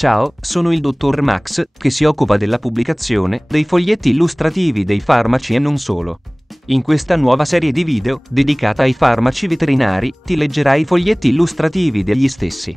Ciao, sono il dottor Max, che si occupa della pubblicazione dei foglietti illustrativi dei farmaci e non solo. In questa nuova serie di video, dedicata ai farmaci veterinari, ti leggerai i foglietti illustrativi degli stessi.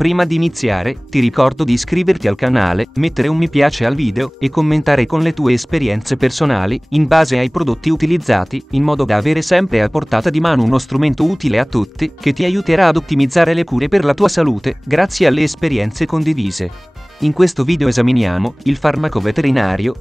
Prima di iniziare, ti ricordo di iscriverti al canale, mettere un mi piace al video e commentare con le tue esperienze personali, in base ai prodotti utilizzati, in modo da avere sempre a portata di mano uno strumento utile a tutti, che ti aiuterà ad ottimizzare le cure per la tua salute, grazie alle esperienze condivise. In questo video esaminiamo il farmaco veterinario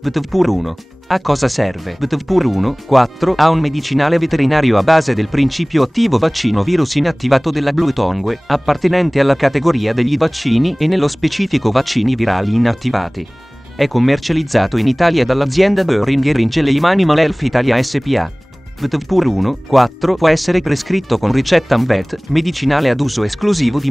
VTVPUR 1. A cosa serve? VTVPUR 1, 4 ha un medicinale veterinario a base del principio attivo vaccino virus inattivato della Bluetongue, appartenente alla categoria degli vaccini e nello specifico vaccini virali inattivati. È commercializzato in Italia dall'azienda Boehringer Ingelheim Animal Health Italia SPA. VTVPUR 1, 4 può essere prescritto con ricetta MVET, medicinale ad uso esclusivo di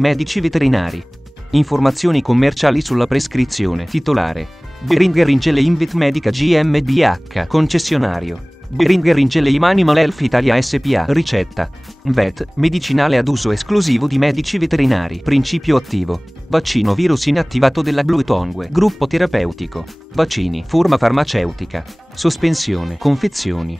medici veterinari. Informazioni commerciali sulla prescrizione titolare Beringer Ingele Invit Medica GmbH, concessionario. Beringer Ingele Animal Health Italia SPA, ricetta. VET, medicinale ad uso esclusivo di medici veterinari. Principio attivo. Vaccino virus inattivato della Bluetongue. Gruppo terapeutico. Vaccini. Forma farmaceutica. Sospensione. Confezioni.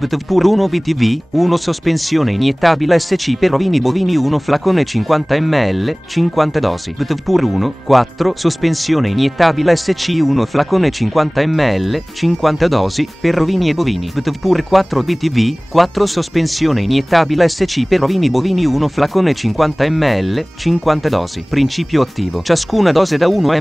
VTVPUR 1 BTV, 1 sospensione iniettabile SC per ovini bovini 1 flacone 50 ml, 50 dosi. VTVPUR 1, 4 sospensione iniettabile SC 1 flacone 50 ml, 50 dosi, per ovini e bovini. VTVPUR 4 BTV, 4 sospensione iniettabile SC per ovini bovini 1 flacone 50 ml, 50 dosi. Principio attivo. Ciascuna dose da 1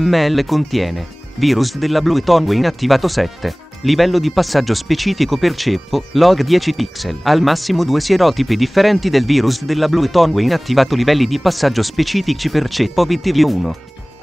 ml contiene virus della Bluetongue inattivato 7. Livello di passaggio specifico per ceppo, log 10 pixel. Al massimo due sierotipi differenti del virus della Bluetongue inattivato livelli di passaggio specifici per ceppo VTV1.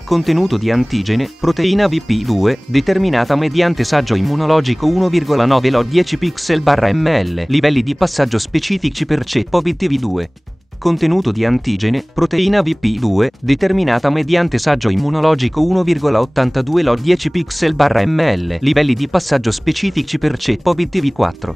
Contenuto di antigene, proteina VP2, determinata mediante saggio immunologico 1,9 log 10 pixel barra ml. Livelli di passaggio specifici per ceppo VTV2 contenuto di antigene, proteina VP2, determinata mediante saggio immunologico 1,82 log 10 pixel barra ml, livelli di passaggio specifici per ceppo VTV4.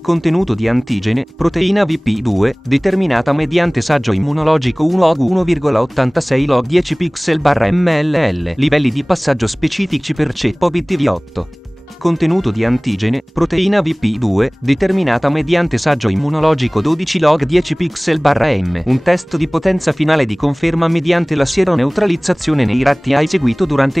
Contenuto di antigene, proteina VP2, determinata mediante saggio immunologico 1 og 1,86 log 10 pixel barra ml, livelli di passaggio specifici per ceppo VTV8 contenuto di antigene, proteina VP2, determinata mediante saggio immunologico 12 log 10 pixel barra M. Un test di potenza finale di conferma mediante la sieroneutralizzazione nei ratti ha eseguito durante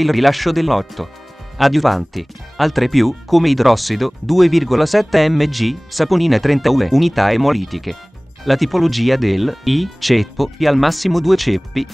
il rilascio dell'otto. Adiuvanti. Altre più, come idrossido, 2,7 mg, saponina 30 UE, unità emolitiche. La tipologia del I ceppo e al massimo due ceppi,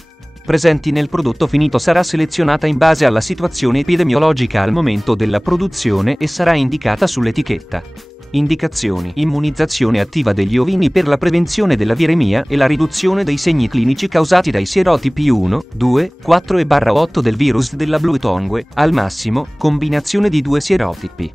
presenti nel prodotto finito sarà selezionata in base alla situazione epidemiologica al momento della produzione e sarà indicata sull'etichetta. Indicazioni. Immunizzazione attiva degli ovini per la prevenzione della viremia e la riduzione dei segni clinici causati dai sierotipi 1, 2, 4 e 8 del virus della Bluetongue, al massimo, combinazione di due sierotipi.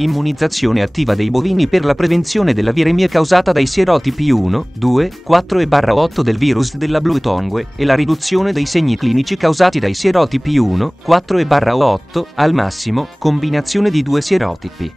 Immunizzazione attiva dei bovini per la prevenzione della viremia causata dai sierotipi 1, 2, 4 e 8 del virus della Bluetongue e la riduzione dei segni clinici causati dai sierotipi 1, 4 e 8, al massimo, combinazione di due sierotipi.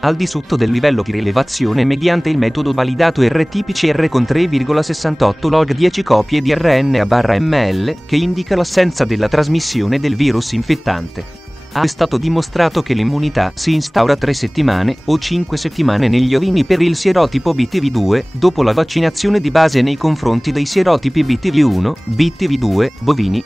Al di sotto del livello di rilevazione mediante il metodo validato RT-PCR con 3,68 log 10 copie di RNA/ml che indica l'assenza della trasmissione del virus infettante è stato dimostrato che l'immunità si instaura 3 settimane o 5 settimane negli ovini per il sierotipo BTV2 dopo la vaccinazione di base nei confronti dei sierotipi BTV1, BTV2, bovini,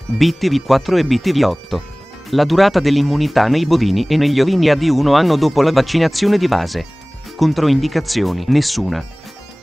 BTV4 e BTV8. La durata dell'immunità nei bovini e negli ovini è di 1 anno dopo la vaccinazione di base. Controindicazioni nessuna.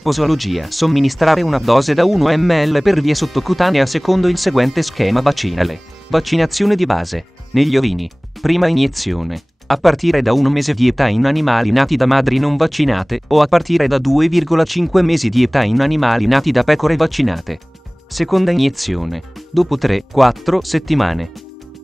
Posologia somministrare una dose da 1 ml per via sottocutanea secondo il seguente schema vaccinale. Vaccinazione di base. Negli ovini. Prima iniezione. A partire da un mese di età in animali nati da madri non vaccinate o a partire da 2,5 mesi di età in animali nati da pecore vaccinate. Seconda iniezione. Dopo 3-4 settimane.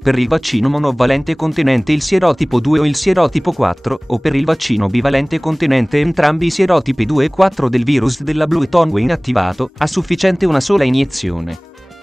Per il vaccino monovalente contenente il sierotipo 2 o il sierotipo 4 o per il vaccino bivalente contenente entrambi i sierotipi 2 e 4 del virus della Bluetongue inattivato, ha sufficiente una sola iniezione.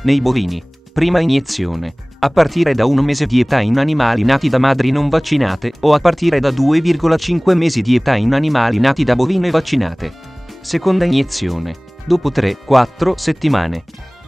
Nei bovini. Prima iniezione a partire da un mese di età in animali nati da madri non vaccinate o a partire da 2,5 mesi di età in animali nati da bovine vaccinate. Seconda iniezione. Dopo 3-4 settimane.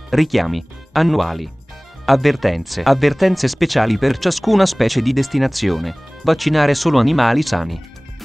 Richiami. Annuali. Avvertenze. Avvertenze speciali per ciascuna specie di destinazione. Vaccinare solo animali sani.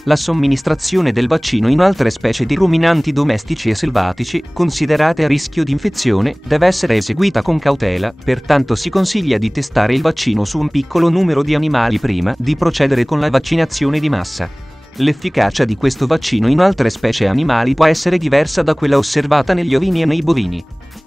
La somministrazione del vaccino in altre specie di ruminanti domestici e selvatici, considerate a rischio di infezione, deve essere eseguita con cautela, pertanto si consiglia di testare il vaccino su un piccolo numero di animali prima di procedere con la vaccinazione di massa. L'efficacia di questo vaccino in altre specie animali può essere diversa da quella osservata negli ovini e nei bovini.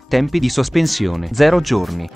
Tempi di sospensione 0 giorni.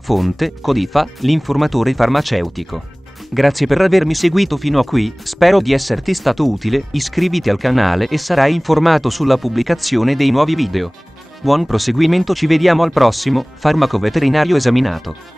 Fonte, Codifa, l'informatore farmaceutico. Grazie per avermi seguito fino a qui, spero di esserti stato utile, iscriviti al canale e sarai informato sulla pubblicazione dei nuovi video. Buon proseguimento ci vediamo al prossimo, farmaco veterinario esaminato.